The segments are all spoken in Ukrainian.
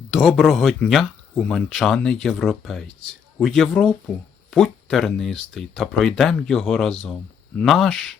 Доброго дня, уманчани європейці. У Європу путь тернистий, та пройдем його разом. Наш,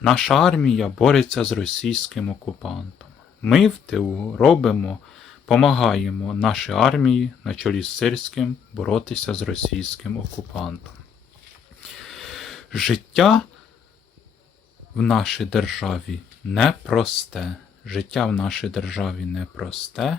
наша армія бореться з російським окупантом. Ми в ТУ робимо, помагаємо нашій армії на чолі з Сирським боротися з російським окупантом. Життя в нашій державі непросте. Життя в нашій державі непросте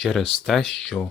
через те, що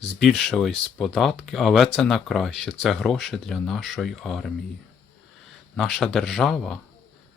збільшились податки, але це на краще, це гроші для нашої армії. Наша держава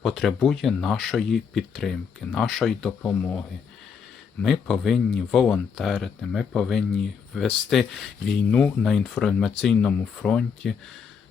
потребує нашої підтримки, нашої допомоги. Ми повинні волонтерити, ми повинні вести війну на інформаційному фронті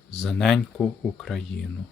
за неньку Україну.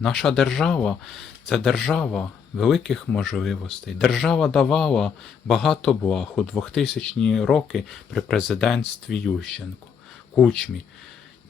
Наша держава це держава великих можливостей. Держава давала багато благ у 2000-ні роки при президентстві Ющенко, Кучмі.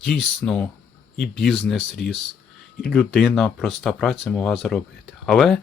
Дійсно, і бізнес ріс, і людина проста праця могла заробити. Але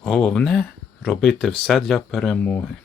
головне робити все для перемоги.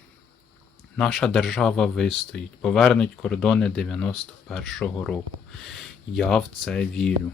Наша держава вистоїть, повернеть кордони 91-го року. Я в це вірю.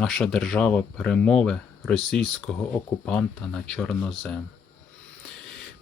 Наша держава перемови російського окупанта на Чорнозем.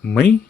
Ми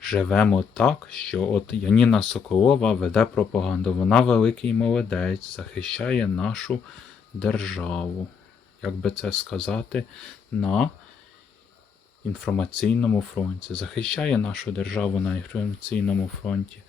живемо так, що от Яніна Соколова веде пропаганду. Вона великий молодець, захищає нашу державу, як би це сказати, на інформаційному фронті. Захищає нашу державу на інформаційному фронті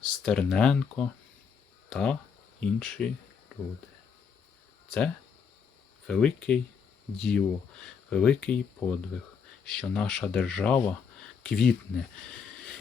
Стерненко та інші люди. Це великий діло, великий подвиг, що наша держава квітне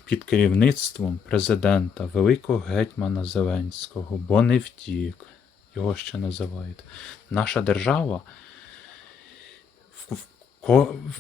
під керівництвом президента Великого гетьмана Зеленського, бо не втік, його ще називають. Наша держава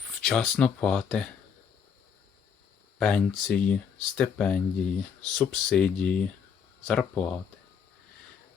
вчасно платить пенсії, стипендії, субсидії, зарплати.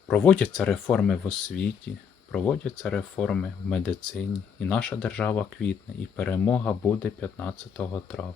Проводяться реформи в освіті, проводяться реформи в медицині, і наша держава квітне, і перемога буде 15 травня.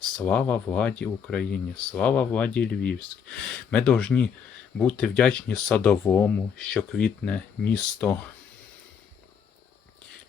Слава владі Україні, слава владі Львівській. Ми повинні бути вдячні садовому, що квітне місто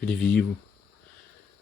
Львів,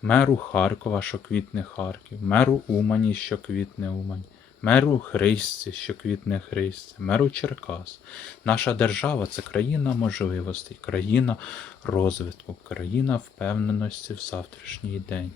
меру Харкова, що квітне Харків, меру Умані, що квітне Умань, меру Христі, що квітне Христі, меру Черкас. Наша держава це країна можливостей, країна розвитку, країна впевненості в завтрашній день.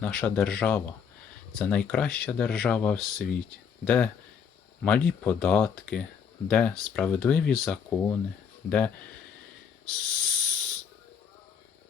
Наша держава це найкраща держава в світі, де малі податки, де справедливі закони, де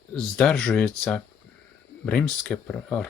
здержується римське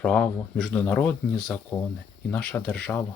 право, міжнародні закони. І наша держава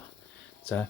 це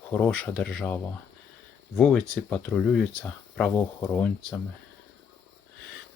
хороша держава. Вулиці патрулюються правоохоронцями.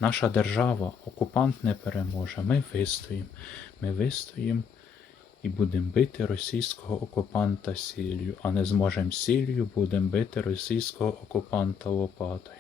Наша держава, окупант не переможе. Ми вистоїмо. Ми вистоїмо і будемо бити російського окупанта сіллю, а не зможемо сіллю, будемо бити російського окупанта лопатою.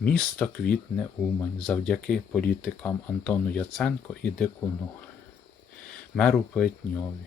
Місто квітне Умань завдяки політикам Антону Яценко і Дикуну, меру Плетньові.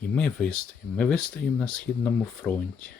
І ми вистоїмо. Ми вистоїмо на Східному фронті.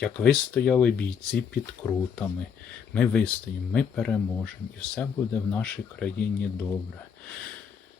Як вистояли бійці під крутами. Ми вистоїмо, ми переможемо, і все буде в нашій країні добре.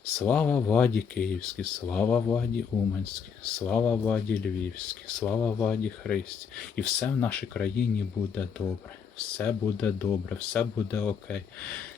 Слава владі Київській, слава владі Уманській, слава владі Львівській, слава владі Христі. І все в нашій країні буде добре. Все буде добре, все буде окей.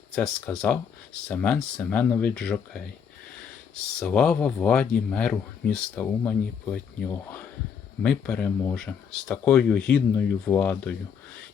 Це сказав Семен Семенович Жокей. Слава владі меру міста Умані Плетнього. Ми переможемо з такою гідною владою.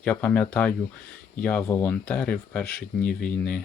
Я пам'ятаю, я волонтерив в перші дні війни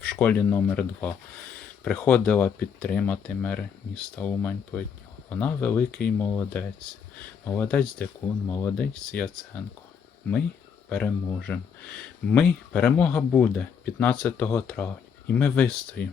в школі номер 2 приходила підтримати мер міста Умань Плетнього. Вона великий молодець. Молодець Декун, молодець Яценко. Ми переможемо. Ми, перемога буде 15 травня. І ми вистоїмо.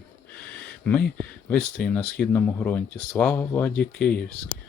Ми вистоїмо на східному ґрунті. Слава владі Київській!